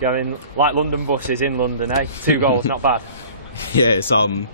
Going like London buses in London, eh? Two goals, not bad. Yeah, it's um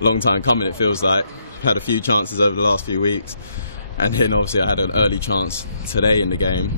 long time coming. It feels like had a few chances over the last few weeks, and then obviously I had an early chance today in the game.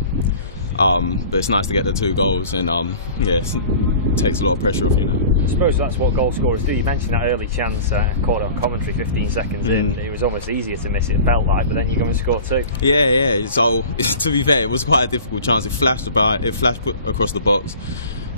Um, but it's nice to get the two goals, and um, yeah, it takes a lot of pressure off you. I suppose that's what goal scorers do. You mentioned that early chance, uh, caught on commentary 15 seconds in. Mm. It was almost easier to miss it, felt like, but then you go and score two. Yeah, yeah. So to be fair, it was quite a difficult chance. It flashed about, it flashed put across the box,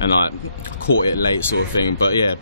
and I caught it late, sort of thing. But yeah,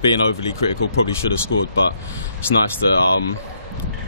being overly critical, probably should have scored. But it's nice to um,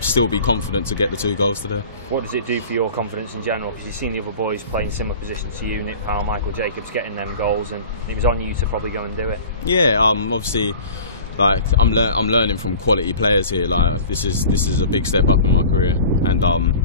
still be confident to get the two goals today. What does it do for your confidence in general? Because you've seen the other boys playing similar positions to you, Nick Powell, Michael Jacobs, getting them goals, and it was on you to probably go and do it. Yeah, um, obviously, like I'm lear- I'm learning from quality players here. Like this is this is a big step up in my career, and um,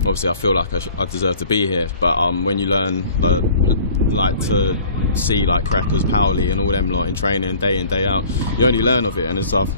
obviously I feel like I, sh- I deserve to be here. But um, when you learn uh, like to see like crackers, Powley, and all them lot in training day in day out, you only learn of it. And it's, I've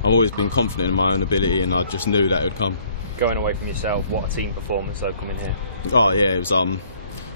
I've always been confident in my own ability, and I just knew that it would come. Going away from yourself, what a team performance though coming here. Oh yeah, it was um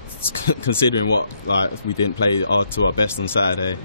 considering what like we didn't play our, to our best on Saturday.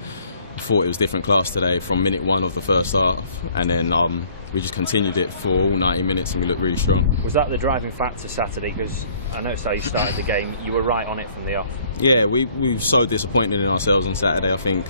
Thought it was different class today from minute one of the first half, and then um, we just continued it for all 90 minutes, and we looked really strong. Was that the driving factor Saturday? Because I noticed how you started the game. You were right on it from the off. Yeah, we we were so disappointed in ourselves on Saturday. I think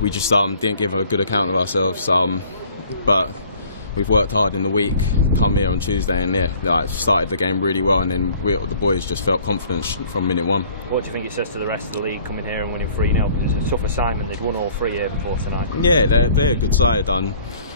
we just um, didn't give a good account of ourselves. Um, but we've worked hard in the week. Come here on Tuesday, and yeah, like, started the game really well, and then we, the boys just felt confidence from minute one. What do you think it says to the rest of the league coming here and winning 3 0? Because it's a tough assignment. They'd won all three here before tonight. Yeah, they're, they're a good side. And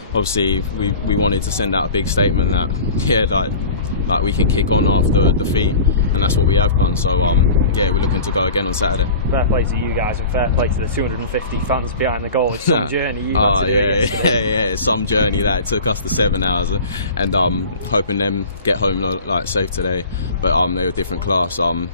obviously, we, we wanted to send out a big statement that yeah, like, like we can kick on after the defeat, and that's what we have done. So um, yeah, we're looking to go again on Saturday. Fair play to you guys and fair play to the 250 fans behind the goal. It's some journey you had Oh, to do yeah, it yesterday. yeah, yeah, it's some journey that it took us the seven hours, and um, hoping them get home like safe today. But um, they were a different class. Um,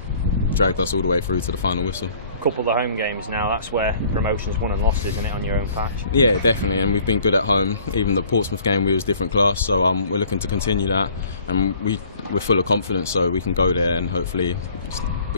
dragged us all the way through to the final whistle. A couple of the home games now. That's where promotions won and lost, isn't it, on your own patch? Yeah, definitely, and we've been good at home. Even the Portsmouth game, we was different class, so um, we're looking to continue that, and we we're full of confidence, so we can go there and hopefully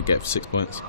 get six points.